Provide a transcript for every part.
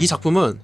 이 작품은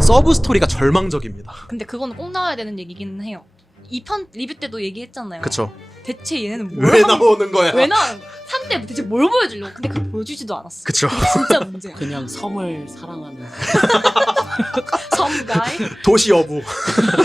서브 스토리가 절망적입니다. 근데 그거는 꼭 나와야 되는 얘기기는 해요. 2편 리뷰 때도 얘기했잖아요. 그쵸? 대체 얘네는 뭘왜 한- 나오는 거야? 왜 나? 3때 대체 뭘 보여주려고? 근데 그걸 보여주지도 않았어. 그쵸? 진짜 문제야. 그냥 섬을 사랑하는 섬가이? 도시 여부.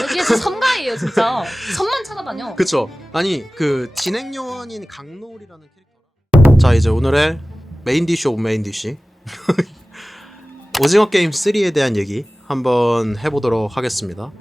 여기에서 섬가이에요 진짜. 섬만 찾아다녀. 그쵸? 아니 그 진행 요원인 강놀이라는 캐릭터. 자 이제 오늘의 메인 디쉬 오브 메인 디쉬. 오징어 게임 3에 대한 얘기 한번 해보도록 하겠습니다.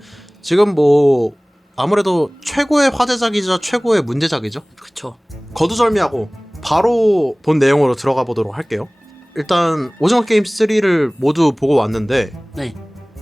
지금 뭐 아무래도 최고의 화제작이자 최고의 문제작이죠. 그쵸 거두절미하고 바로 본 내용으로 들어가 보도록 할게요. 일단 오징어 게임 3를 모두 보고 왔는데 네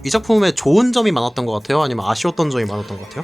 이 작품에 좋은 점이 많았던 것 같아요? 아니면 아쉬웠던 점이 많았던 것 같아요?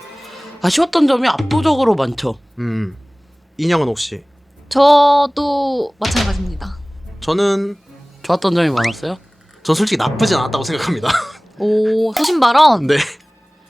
아쉬웠던 점이 압도적으로 많죠 음 인형은 혹시 저도 마찬가지입니다. 저는 좋았던 점이 많았어요? 전 솔직히 나쁘진 않았다고 생각합니다. 오 소신 발언. 네.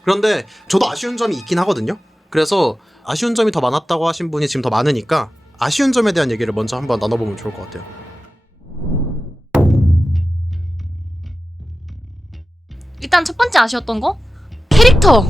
그런데 저도 아쉬운 점이 있긴 하거든요. 그래서 아쉬운 점이 더 많았다고 하신 분이 지금 더 많으니까 아쉬운 점에 대한 얘기를 먼저 한번 나눠보면 좋을 것 같아요. 일단 첫 번째 아쉬웠던 거 캐릭터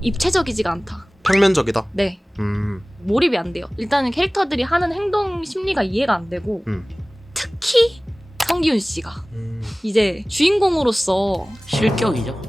입체적이지가 않다. 평면적이다. 네. 음, 몰입이 안 돼요. 일단은 캐릭터들이 하는 행동 심리가 이해가 안 되고 음. 특히 성기훈 씨가 음. 이제 주인공으로서 실격이죠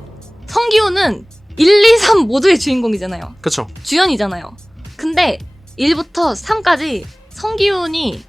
성기훈은 1, 2, 3 모두의 주인공이잖아요. 그쵸. 주연이잖아요. 근데 1부터 3까지 성기훈이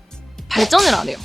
발전을 안 해요.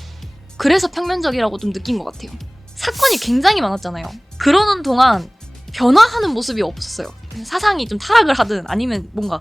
그래서 평면적이라고 좀 느낀 것 같아요. 사건이 굉장히 많았잖아요. 그러는 동안 변화하는 모습이 없었어요. 사상이 좀 타락을 하든 아니면 뭔가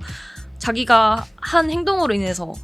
자기가 한 행동으로 인해서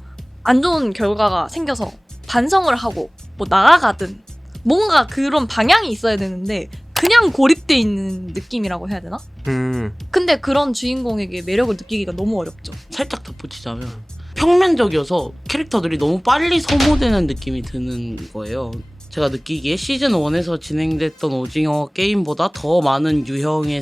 안 좋은 결과가 생겨서 반성을 하고 뭐 나아가든 뭔가 그런 방향이 있어야 되는데 그냥 고립돼 있는 느낌이라고 해야 되나? 음, 근데 그런 주인공에게 매력을 느끼기가 너무 어렵죠. 살짝 덧붙이자면 평면적이어서 캐릭터들이 너무 빨리 소모되는 느낌이 드는 거예요 제가 느끼기에 시즌 1에서 진행됐던 오징어 게임보다 더 많은 유형의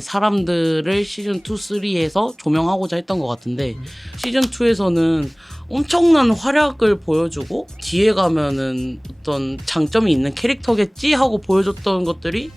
사람들을 시즌 2, 3에서 조명하고자 했던 것 같은데 음. 시즌 2에서는 엄청난 활약을 보여주고 뒤에 가면은 어떤 장점이 있는 캐릭터겠지 하고 보여줬던 것들이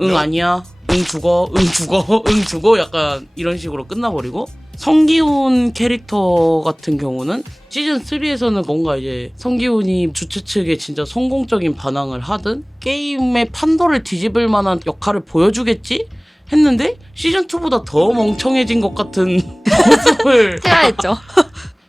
응 네. 아니야 응 죽어 응 죽어 응 죽어 약간 이런 식으로 끝나버리고 성기훈 캐릭터 같은 경우는 시즌 3에서는 뭔가 이제 성기훈이 주최 측에 진짜 성공적인 반항을 하든 게임의 판도를 뒤집을 만한 역할을 보여주겠지 했는데 시즌 2보다 더 멍청해진 것 같은 모습을 퇴화했죠.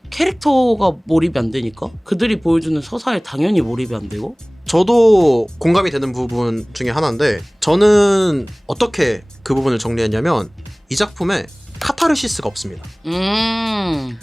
캐릭터가 몰입이 안 되니까 그들이 보여주는 서사에 당연히 몰입이 안 되고 저도 공감이 되는 부분 중에 하나인데 저는 어떻게 그 부분을 정리했냐면 이 작품에 카타르시스가 없습니다. 음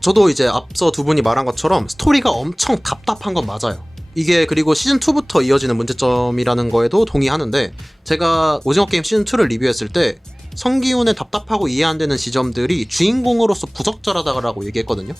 저도 이제 앞서 두 분이 말한 것처럼 스토리가 엄청 답답한 건 맞아요. 이게 그리고 시즌 2부터 이어지는 문제점이라는 거에도 동의하는데 제가 오징어 게임 시즌 2를 리뷰했을 때 성기훈의 답답하고 이해 안 되는 지점들이 주인공으로서 부적절하다라고 얘기했거든요.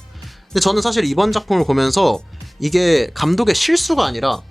근데 저는 사실 이번 작품을 보면서 이게 감독의 실수가 아니라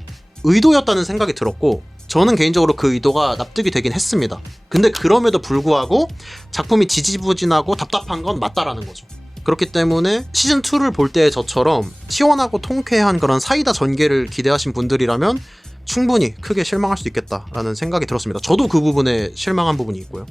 의도였다는 생각이 들었고 저는 개인적으로 그 의도가 납득이 되긴 했습니다. 근데 그럼에도 불구하고 작품이 지지부진하고 답답한 건 맞다라는 거죠. 그렇기 때문에 시즌 2를 볼 때 저처럼 시원하고 통쾌한 그런 사이다 전개를 기대하신 분들이라면 충분히 크게 실망할 수도 있겠다라는 생각이 들었습니다. 저도 그 부분에 실망한 부분이 있고요.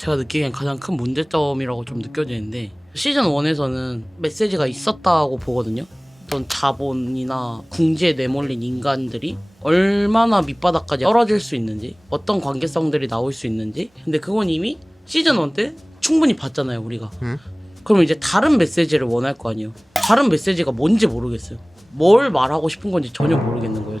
제가 느끼기엔 가장 큰 문제점이라고 좀 느껴지는데 시즌 1에서는 메시지가 있었다고 보거든요. 어떤 자본이나 궁지에 내몰린 인간들이 얼마나 밑바닥까지 떨어질 수 있는지 어떤 관계성들이 나올 수 있는지 근데 그건 이미 시즌 1 때 충분히 봤잖아요 우리가 음. 그럼 이제 다른 메시지를 원할 거 아니에요 다른 메시지가 뭔지 모르겠어요 뭘 말하고 싶은 건지 전혀 모르겠는 거예요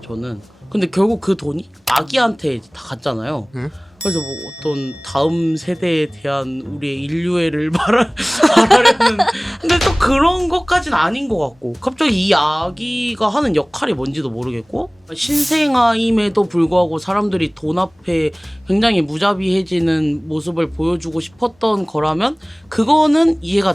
저는 근데 결국 그 돈이 아기한테 다 갔잖아요 음. 그래서 뭐 어떤 다음 세대에 대한 우리의 인류애를 말하, 말하려는 근데 또 그런 것까진 아닌 것 같고 갑자기 이 아기가 하는 역할이 뭔지도 모르겠고 신생아임에도 불구하고 사람들이 돈 앞에 굉장히 무자비해지는 모습을 보여주고 싶었던 거라면 그거는 이해가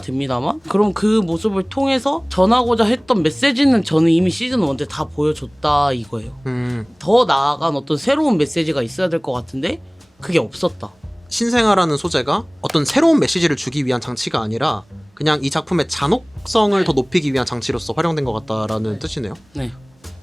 됩니다만 그럼 그 모습을 통해서 전하고자 했던 메시지는 저는 이미 시즌 1 때 다 보여줬다 이거예요. 음, 더 나아간 어떤 새로운 메시지가 있어야 될 것 같은데 그게 없었다 신생아라는 소재가 어떤 새로운 메시지를 주기 위한 장치가 아니라 그냥 이 작품의 잔혹성을 더 높이기 위한 장치로서 활용된 것 같다라는 뜻이네요. 네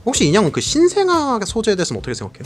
혹시 인형은 그 신생아 소재에 대해서는 어떻게 생각해요?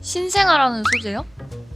신생아라는 소재요?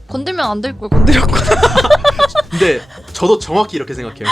건들면 안 될 걸 건드렸고. 근데 저도 정확히 이렇게 생각해요.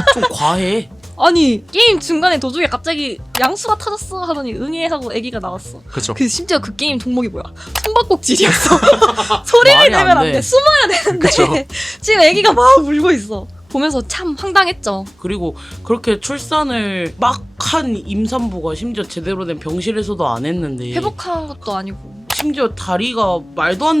좀 과해. 아니 게임 중간에 도중에 갑자기 양수가 터졌어 하더니 응애 하고 아기가 나왔어. 그렇죠. 그 심지어 그 게임 종목이 뭐야? 숨바꼭질이었어. 소리를 말이 안 내면 안 돼. 돼. 숨어야 되는데 그쵸. 지금 아기가 막 울고 있어. 보면서 참 황당했죠. 그리고 그렇게 출산을 막 한 임산부가 심지어 제대로 된 병실에서도 안 했는데 회복한 것도 아니고 심지어 다리가 말도 안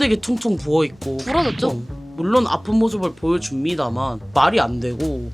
되게 퉁퉁 부어 있고 부러졌죠. 어, 물론 아픈 모습을 보여줍니다만 말이 안 되고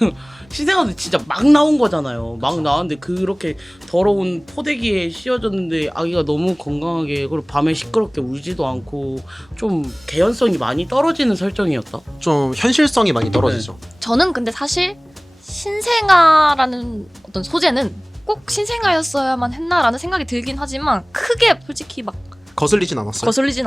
신생아도 진짜 막 나온 거잖아요. 막 나왔는데 그렇게 더러운 포대기에 씌워졌는데 아기가 너무 건강하게 그리고 밤에 시끄럽게 울지도 않고 좀 개연성이 많이 떨어지는 설정이었다. 좀 현실성이 많이 떨어지죠. 저는 근데 사실 신생아라는 어떤 소재는 꼭 신생아였어야만 했나라는 생각이 들긴 하지만 크게 솔직히 막 거슬리진 않았어요. 거슬리진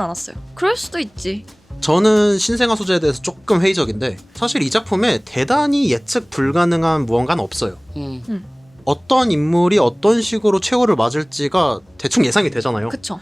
않았어요. 그럴 수도 있지. 저는 신생아 소재에 대해서 조금 회의적인데 사실 이 작품에 대단히 예측 불가능한 무언가는 없어요. 음. 어떤 인물이 어떤 식으로 최후를 맞을지가 대충 예상이 되잖아요. 그쵸.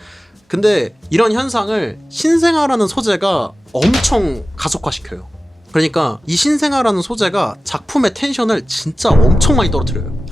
근데 이런 현상을 신생아라는 소재가 엄청 가속화시켜요. 그러니까 이 신생아라는 소재가 작품의 텐션을 진짜 엄청 많이 떨어뜨려요.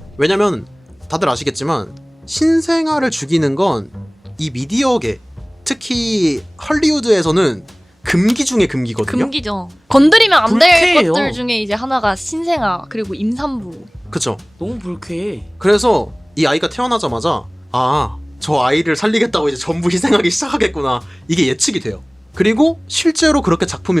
왜냐면 다들 아시겠지만 신생아를 죽이는 건 이 미디어계 특히 헐리우드에서는 금기 중에 금기거든요. 금기죠. 건드리면 안 될 불쾌해요. 것들 중에 이제 하나가 신생아 그리고 임산부. 그쵸? 너무 불쾌해. 그래서 이 아이가 태어나자마자 아, 저 아이를 살리겠다고 이제 전부 희생하기 시작하겠구나. 이게 예측이 돼요. 그리고 실제로 그렇게 작품이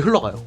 흘러가요.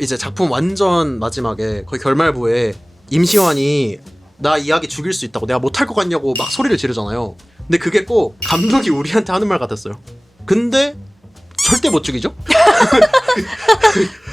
이제 작품 완전 마지막에 거의 결말부에 임시완이 나이 아기 죽일 수 있다고 내가 못할 것 같냐고 막 소리를 지르잖아요. 근데 그게 꼭 감독이 우리한테 하는 말 같았어요. 근데 절대 못 죽이죠?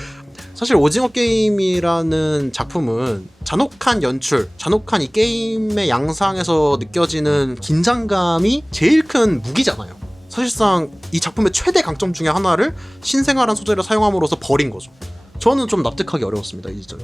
사실 오징어 게임이라는 작품은 잔혹한 연출, 잔혹한 이 게임의 양상에서 느껴지는 긴장감이 제일 큰 무기잖아요. 사실상 이 작품의 최대 강점 중에 하나를 신생아란 소재를 사용함으로써 버린 거죠. 저는 좀 납득하기 어려웠습니다, 이 지점.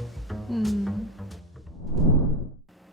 음.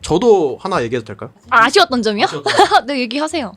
저도 하나 얘기해도 될까요? 아, 아쉬웠던 점이요? 네 얘기하세요.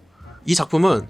이 작품은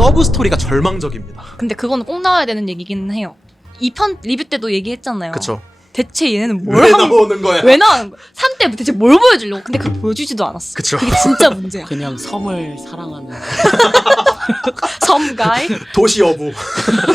서브 스토리가 절망적입니다. 근데 그거는 꼭 나와야 되는 얘기기는 해요. 2편 리뷰 때도 얘기했잖아요. 그쵸? 대체 얘네는 뭘왜 하는 나오는 거야? 왜 나오는 거야? 3때 대체 뭘 보여주려고? 근데 그거 보여주지도 않았어. 그쵸? 그게 진짜 문제야. 그냥 섬을 사랑하는 섬가이? 도시 여부.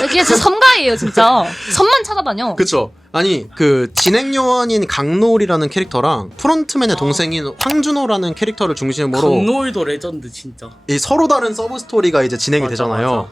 이게 진짜 섬가이에요, 진짜. 섬만 찾아다녀. 그쵸? 아니 그 진행 요원인 강노을이라는 캐릭터랑 프론트맨의 아. 동생인 황준호라는 캐릭터를 중심으로 강노일도 레전드 진짜. 이 서로 다른 서브 스토리가 이제 진행이 맞아, 되잖아요.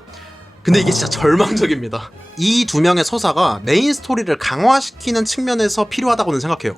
근데 이게 진짜 절망적입니다. 이 두 명의 서사가 메인 스토리를 강화시키는 측면에서 필요하다고는 생각해요.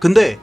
근데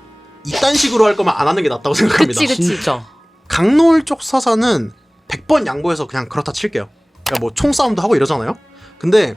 이딴 식으로 할 거면 안 하는 게 낫다고 생각합니다. 그치, 그치. 진짜. 강노을 쪽 서사는 100번 양보해서 그냥 그렇다 칠게요. 그러니까 뭐 총싸움도 하고 이러잖아요. 근데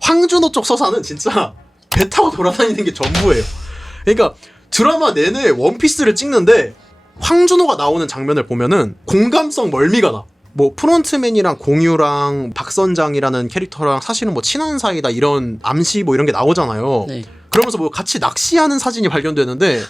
황준호 쪽 서사는 진짜 배 타고 돌아다니는 게 전부예요. 그러니까 드라마 내내 원피스를 찍는데 황준호가 나오는 장면을 보면은 공감성 멀미가 나. 뭐 프론트맨이랑 공유랑 박선장이라는 캐릭터랑 사실은 뭐 친한 사이다 이런 암시 뭐 이런 게 나오잖아요. 네. 그러면서 뭐 같이 낚시하는 사진이 발견되는데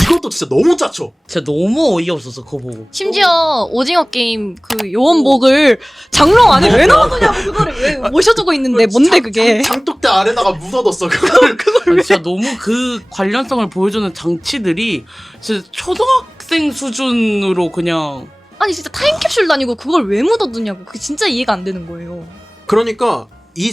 이것도 진짜 너무 짜쳐. 진짜 너무 어이없었어 그거 보고. 심지어 오징어 게임 그 요원복을 장롱 안에 왜 넣어두냐고 그거를 왜 모셔두고 있는데 뭔데 그게? 장, 장독대 아래다가 묻어뒀어 그거를 그걸 아니, 진짜 너무 그 관련성을 보여주는 장치들이 진짜 초등학생 수준으로 그냥 아니 진짜 타임캡슐도 아니고 그걸 왜 묻어두냐고. 그게 진짜 이해가 안 되는 거예요. 그러니까 이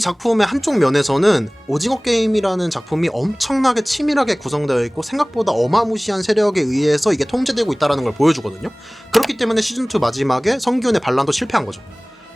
작품의 한쪽 면에서는 오징어 게임이라는 작품이 엄청나게 치밀하게 구성되어 있고 생각보다 어마무시한 세력에 의해서 이게 통제되고 있다는 걸 보여주거든요. 그렇기 때문에 시즌 2 마지막에 성균의 반란도 실패한 거죠.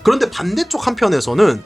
그런데 반대쪽 한편에서는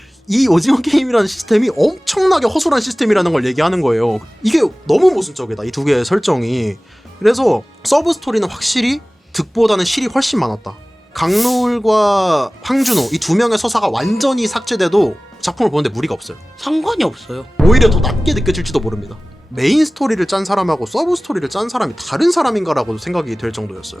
이 오징어 게임이라는 시스템이 엄청나게 허술한 시스템이라는 걸 얘기하는 거예요. 이게 너무 모순적이다. 이 두 개의 설정이. 그래서 서브 스토리는 확실히 득보다는 실이 훨씬 많았다. 강노을과 황준호 이 두 명의 서사가 완전히 삭제돼도 작품을 보는데 무리가 없어요. 상관이 없어요. 오히려 더 낮게 느껴질지도 모릅니다. 메인 스토리를 짠 사람하고 서브 스토리를 짠 사람이 다른 사람인가라고 생각이 될 정도였어요.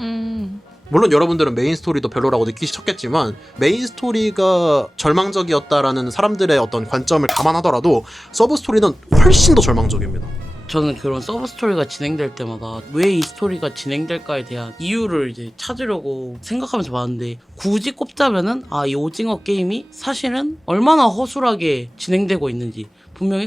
음 물론 여러분들은 메인 스토리도 별로라고 느끼셨겠지만 메인 스토리가 절망적이었다라는 사람들의 어떤 관점을 감안하더라도 서브 스토리는 훨씬 더 절망적입니다. 저는 그런 서브 스토리가 진행될 때마다 왜 이 스토리가 진행될까에 대한 이유를 이제 찾으려고 생각하면서 봤는데 굳이 꼽자면은 아 이 오징어 게임이 사실은 얼마나 허술하게 진행되고 있는지 분명히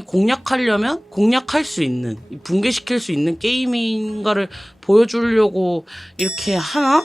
공략하려면 공략할 수 있는 이 붕괴시킬 수 있는 게임인가를 보여주려고 이렇게 하나?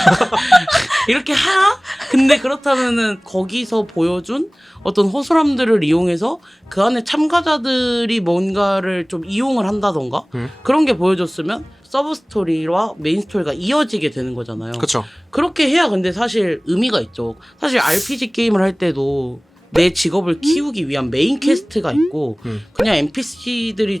이렇게 하나? 근데 그렇다면은 거기서 보여준 어떤 허술함들을 이용해서 그 안에 참가자들이 뭔가를 좀 이용을 한다던가 음. 그런 게 보여줬으면 서브 스토리와 메인 스토리가 이어지게 되는 거잖아요. 그쵸. 그렇게 해야 근데 사실 의미가 있죠. 사실 RPG 게임을 할 때도 내 직업을 키우기 위한 메인 퀘스트가 있고 음. 그냥 NPC들이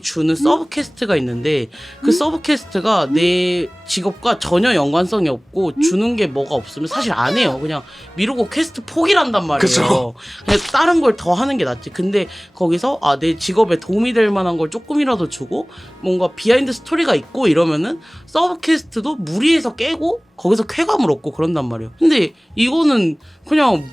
주는 서브 퀘스트가 있는데 그 서브 퀘스트가 내 직업과 전혀 연관성이 없고 주는 게 뭐가 없으면 사실 안 해요. 그냥 미루고 퀘스트 포기한단 말이에요. 그쵸. 그냥 다른 걸 더 하는 게 낫지. 근데 거기서 아 내 직업에 도움이 될 만한 걸 조금이라도 주고 뭔가 비하인드 스토리가 있고 이러면은 서브 퀘스트도 무리해서 깨고 거기서 쾌감을 얻고 그런단 말이에요. 근데 이거는 그냥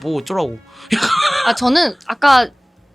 뭐 어쩌라고. 아 저는 아까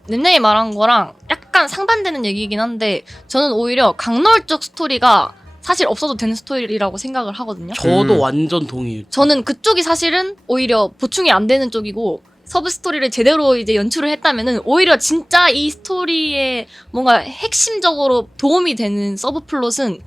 넷넷이 말한 거랑 약간 상반되는 얘기이긴 한데 저는 오히려 강널 쪽 스토리가 사실 없어도 되는 스토리라고 생각을 하거든요. 저도 음. 완전 동의해요. 저는 그쪽이 사실은 오히려 보충이 안 되는 쪽이고 서브 스토리를 제대로 이제 연출을 했다면은 오히려 진짜 이 스토리에 뭔가 핵심적으로 도움이 되는 서브 플롯은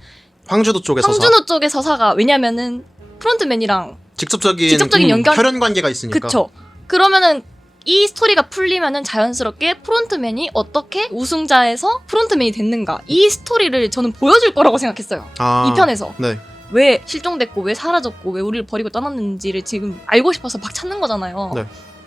황주도 쪽에서 황준호 쪽의 서사가 왜냐면은 프론트맨이랑 직접적인, 직접적인 음, 연관- 혈연 관계가 있으니까. 그쵸. 그러면은 이 스토리가 풀리면은 자연스럽게 프론트맨이 어떻게 우승자에서 프론트맨이 됐는가 이 스토리를 저는 보여줄 거라고 생각했어요. 아, 이 편에서 네. 왜 실종됐고 왜 사라졌고 왜 우리를 버리고 떠났는지를 지금 알고 싶어서 막 찾는 거잖아요. 네.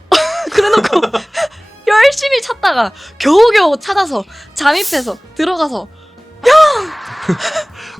그래놓고 열심히 찾다가 겨우겨우 찾아서 잠입해서 들어가서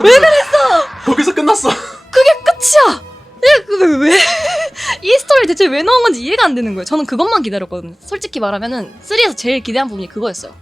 거기서 끝났어. 그게 끝이야. 예, 그왜이 스토리 대체 왜 넣은 건지 이해가 안 되는 거예요. 저는 그것만 기다렸거든요. 솔직히 말하면은 3에서 제일 기대한 부분이 그거였어요.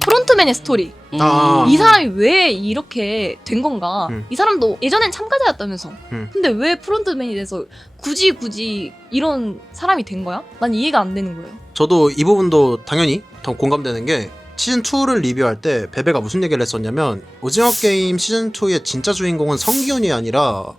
프론트맨의 스토리. 아. 이 사람이 왜 이렇게 된 건가? 음. 이 사람도 예전엔 참가자였다면서. 음. 근데 왜 프론트맨이 돼서 굳이 굳이 이런 사람이 된 거야? 난 이해가 안 되는 거예요. 저도 이 부분도 당연히 더 공감되는 게 시즌 2를 리뷰할 때 베베가 무슨 얘기를 했었냐면 오징어 게임 시즌 2의 진짜 주인공은 성기훈이 아니라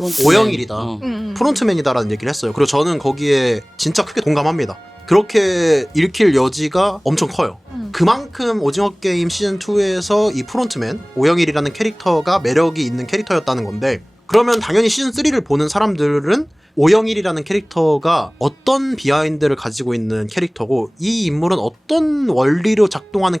프론트맨. 오영일이다. 어. 음, 음. 프론트맨이다라는 얘기를 했어요. 그리고 저는 거기에 진짜 크게 동감합니다. 그렇게 읽힐 여지가 엄청 커요. 음. 그만큼 오징어 게임 시즌 2에서 이 프론트맨 오영일이라는 캐릭터가 매력이 있는 캐릭터였다는 건데 그러면 당연히 시즌 3를 보는 사람들은 오영일이라는 캐릭터가 어떤 비하인드를 가지고 있는 캐릭터고 이 인물은 어떤 원리로 작동하는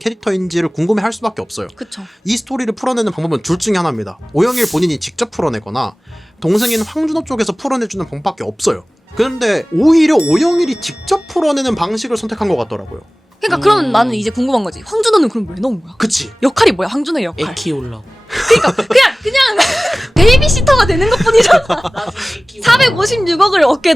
캐릭터인지를 궁금해 할 수밖에 없어요. 그쵸. 이 스토리를 풀어내는 방법은 둘 중에 하나입니다. 오영일 본인이 직접 풀어내거나 동생인 황준호 쪽에서 풀어내주는 방법밖에 없어요. 그런데 오히려 오영일이 직접 풀어내는 방식을 선택한 것 같더라고요. 그러니까 음. 그러면 나는 이제 궁금한 거지. 황준호는 그럼 왜 넣은 거야? 그치? 역할이 뭐야? 황준호의 역할. 애 키우려고. 그러니까 그냥 그냥 베이비시터가 되는 것뿐이잖아. 456억을 얻게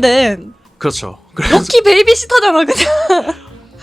된 그렇죠. 그래서 럭키 베이비시터잖아 그냥.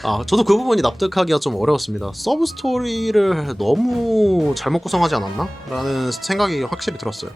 아 저도 그 부분이 납득하기가 좀 어려웠습니다. 서브 스토리를 너무 잘못 구성하지 않았나? 라는 생각이 확실히 들었어요.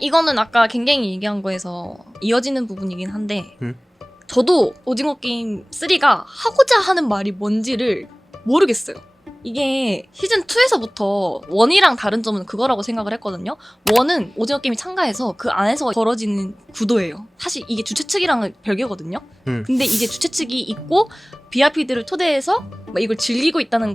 이거는 아까 갱갱이 얘기한 거에서 이어지는 부분이긴 한데 음. 저도 오징어 게임 3가 하고자 하는 말이 뭔지를 모르겠어요. 이게 시즌 2에서부터 원이랑 다른 점은 그거라고 생각을 했거든요. 원은 오징어 게임이 참가해서 그 안에서 벌어지는 구도예요. 사실 이게 주최 측이랑은 별개거든요. 음. 근데 이제 주최 측이 있고 BRP들을 초대해서 막 이걸 즐기고 있다는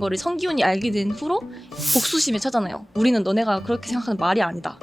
거를 성기훈이 알게 된 후로 복수심에 차잖아요. 우리는 너네가 그렇게 생각하는 말이 아니다.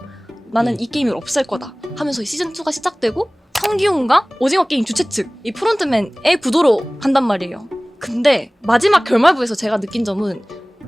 나는 음. 이 게임을 없앨 거다. 하면서 시즌 2가 시작되고 성기훈과 오징어 게임 주최 측 이 프론트맨의 구도로 간단 말이에요. 근데 마지막 결말부에서 제가 느낀 점은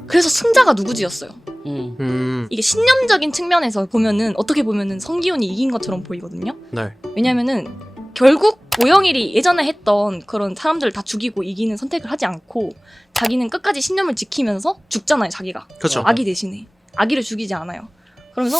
그래서 승자가 누구지였어요. 음. 음, 이게 신념적인 측면에서 보면은 어떻게 보면은 성기훈이 이긴 것처럼 보이거든요. 네. 왜냐면은 결국 오영일이 예전에 했던 그런 사람들을 다 죽이고 이기는 선택을 하지 않고 자기는 끝까지 신념을 지키면서 죽잖아요, 자기가. 그렇죠. 아기 대신에. 아기를 죽이지 않아요. 그러면서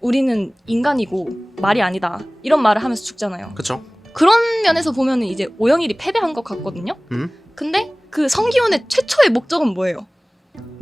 우리는 인간이고 말이 아니다. 이런 말을 하면서 죽잖아요. 그렇죠. 그런 면에서 보면은 이제 오영일이 패배한 것 같거든요. 음. 근데 그 성기훈의 최초의 목적은 뭐예요?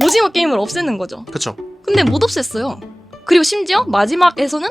오징어 게임을 없애는 거죠. 그렇죠. 근데 못 없앴어요. 그리고 심지어 마지막에서는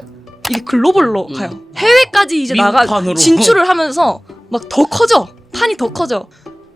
이게 글로벌로 음. 가요. 해외까지 이제 나가. 진출을 하면서 막 더 커져. 판이 더 커져.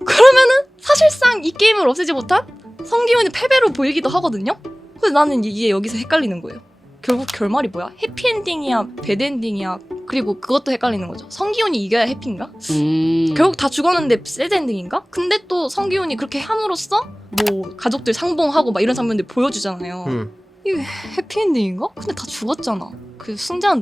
그러면은 사실상 이 게임을 없애지 못한 성기훈이 패배로 보이기도 하거든요. 그래서 나는 이게 여기서 헷갈리는 거예요. 결국 결말이 뭐야? 해피엔딩이야, 배드엔딩이야. 그리고 그것도 헷갈리는 거죠. 성기훈이 이겨야 해피인가? 음. 결국 다 죽었는데 새드엔딩인가? 근데 또 성기훈이 그렇게 함으로써 뭐 가족들 상봉하고 막 이런 장면들 보여주잖아요. 음. 해피엔딩인가? 근데 다 죽었잖아. 그 승자는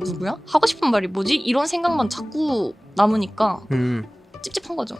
누구야? 하고 싶은 말이 뭐지? 이런 생각만 자꾸 남으니까 음. 찝찝한 거죠.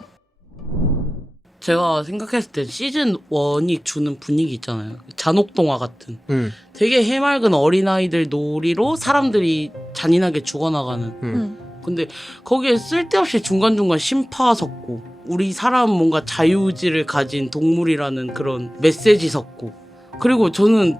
제가 생각했을 때 시즌 1이 주는 분위기 있잖아요. 잔혹동화 같은. 음. 되게 해맑은 어린아이들 놀이로 사람들이 잔인하게 죽어나가는. 음. 음. 근데 거기에 쓸데없이 중간중간 심파 섞고 우리 사람 뭔가 자유의지를 가진 동물이라는 그런 메시지 섞고 그리고 저는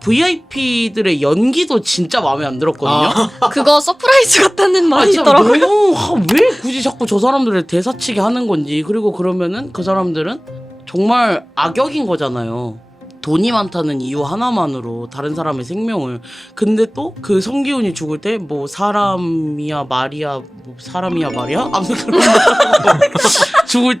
VIP들의 연기도 진짜 마음에 안 들었거든요. 그거 서프라이즈 같다는 말이 진짜 있더라고요. 너무 아, 왜 굳이 자꾸 저 사람들을 대사치게 하는 건지 그리고 그러면은 그 사람들은 정말 악역인 거잖아요. 돈이 많다는 이유 하나만으로 다른 사람의 생명을 근데 또 그 성기훈이 죽을 때 뭐 사람이야 말이야 뭐 사람이야 말이야 아무튼 그런 죽을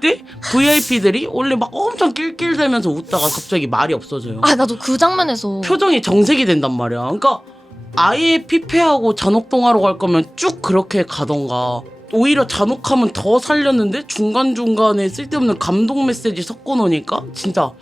때 VIP들이 원래 막 엄청 낄낄대면서 웃다가 갑자기 말이 없어져요. 아 나도 그 장면에서 표정이 정색이 된단 말이야. 그러니까 아예 피폐하고 잔혹동화로 갈 거면 쭉 그렇게 가던가. 오히려 잔혹하면 더 살렸는데 중간중간에 쓸데없는 감동 메시지 섞어 놓으니까 진짜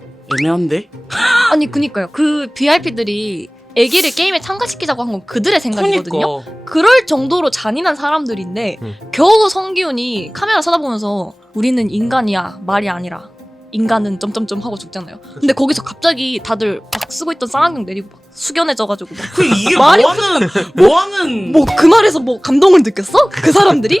애매한데? 아니 그니까요. 그 VIP들이 애기를 게임에 참가시키자고 한 건 그들의 생각이거든요. 그러니까 그럴 정도로 잔인한 사람들인데 음. 겨우 성기훈이 카메라 쳐다보면서 우리는 인간이야 말이 아니라 인간은 점점점 하고 죽잖아요. 근데 거기서 갑자기 다들 막 쓰고 있던 쌍안경 내리고 막 숙연해져가지고 그 이게 말이 뭐하는 뭐하는 뭐 그 말에서 뭐 감동을 느꼈어? 그 사람들이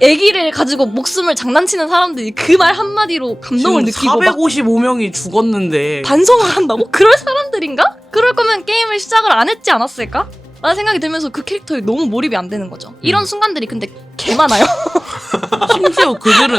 애기를 가지고 목숨을 장난치는 사람들이 그 말 한마디로 감동을 지금 느끼고 막 455명이 죽었는데 반성을 한다고? 그럴 사람들인가? 그럴 거면 게임을 시작을 안 했지 않았을까? 라는 생각이 들면서 그 캐릭터에 너무 몰입이 안 되는 거죠. 이런 순간들이 근데 개 많아요. 심지어 그들은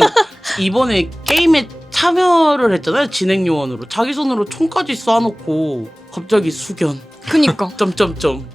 이번에 게임에 참여를 했잖아요 진행 요원으로 자기 손으로 총까지 쏴놓고 갑자기 수견 그니까. 점점점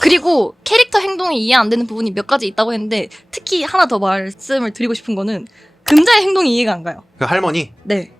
그리고 캐릭터 행동이 이해 안 되는 부분이 몇 가지 있다고 했는데 특히 하나 더 말씀을 드리고 싶은 거는 금자의 행동이 이해가 안 가요. 그 할머니. 네.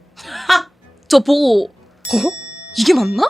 저 보고 어? 이게 맞나?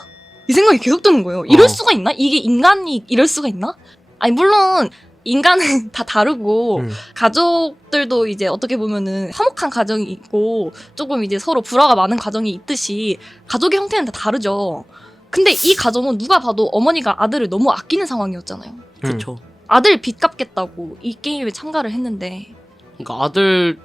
이 생각이 계속 드는 거예요. 이럴 어. 수가 있나? 이게 인간이 이럴 수가 있나? 아니 물론 인간은 다 다르고 음. 가족들도 이제 어떻게 보면은 화목한 가정이 있고 조금 이제 서로 불화가 많은 가정이 있듯이 가족의 형태는 다 다르죠. 근데 이 가정은 누가 봐도 어머니가 아들을 너무 아끼는 상황이었잖아요. 음. 그쵸 아들 빚 갚겠다고 이 게임에 참가를 했는데 그러니까 아들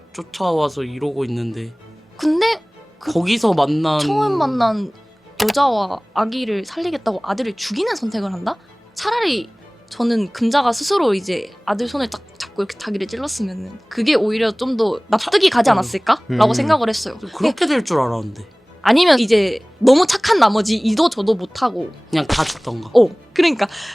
쫓아와서 이러고 있는데 근데 그 거기서 만난 처음 만난 여자와 아기를 살리겠다고 아들을 죽이는 선택을 한다? 차라리 저는 금자가 스스로 이제 아들 손을 딱 잡고 이렇게 자기를 찔렀으면 그게 오히려 좀 더 납득이 가지 어. 않았을까라고 음. 생각을 했어요. 그렇게 될 줄 알았는데 아니면 이제 너무 착한 나머지 이도 저도 못하고 그냥 다 죽던가 어 그러니까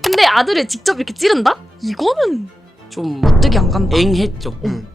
근데 아들을 직접 이렇게 찌른다? 이거는 좀 납득이 안 간다. 앵했죠 음.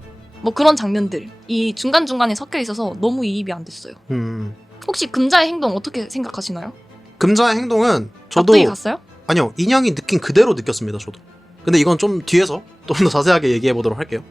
뭐 그런 장면들 이 중간 중간에 섞여 있어서 너무 이입이 안 됐어요. 음. 혹시 금자의 행동 어떻게 생각하시나요? 금자의 행동은 저도 납득이 갔어요? 아니요 인형이 느낀 그대로 느꼈습니다 저도 근데 이건 좀 뒤에서 좀 더 자세하게 얘기해 보도록 할게요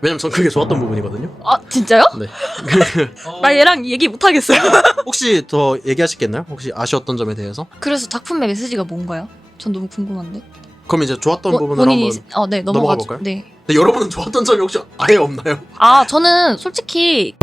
왜냐면 전 그게 좋았던 부분이거든요 아 진짜요? 네 나 얘랑 얘기 못 하겠어요. 혹시 더 얘기하시겠나요? 혹시 아쉬웠던 점에 대해서? 그래서 작품의 메시지가 뭔가요? 전 너무 궁금한데. 그럼 이제 좋았던 어, 부분을 본인이 한번 어, 네 넘어가 넘어가 볼까요? 네. 근데 여러분은 좋았던 점이 혹시 아예 없나요? 아 저는 솔직히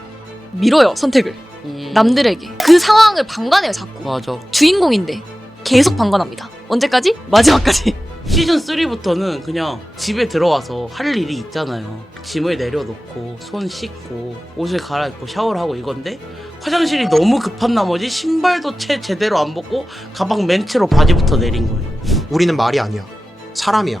밀어요 선택을 음, 남들에게 그 상황을 방관해요 자꾸 맞아 주인공인데 계속 방관합니다. 언제까지? 마지막까지. 시즌 3부터는 그냥 집에 들어와서 할 일이 있잖아요. 짐을 내려놓고 손 씻고 옷을 갈아입고 샤워를 하고 이건데 화장실이 너무 급한 나머지 신발도 채 제대로 안 벗고 가방 맨 채로 바지부터 내린 거예요. 우리는 말이 아니야 사람이야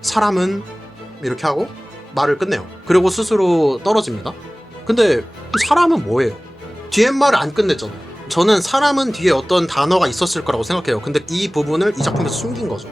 사람은 이렇게 하고 말을 끝내요 그리고 스스로 떨어집니다 근데 사람은 뭐예요? 뒤에 말을 안 끝냈잖아요. 저는 사람은 뒤에 어떤 단어가 있었을 거라고 생각해요. 근데 이 부분을 이 작품에서 숨긴 거죠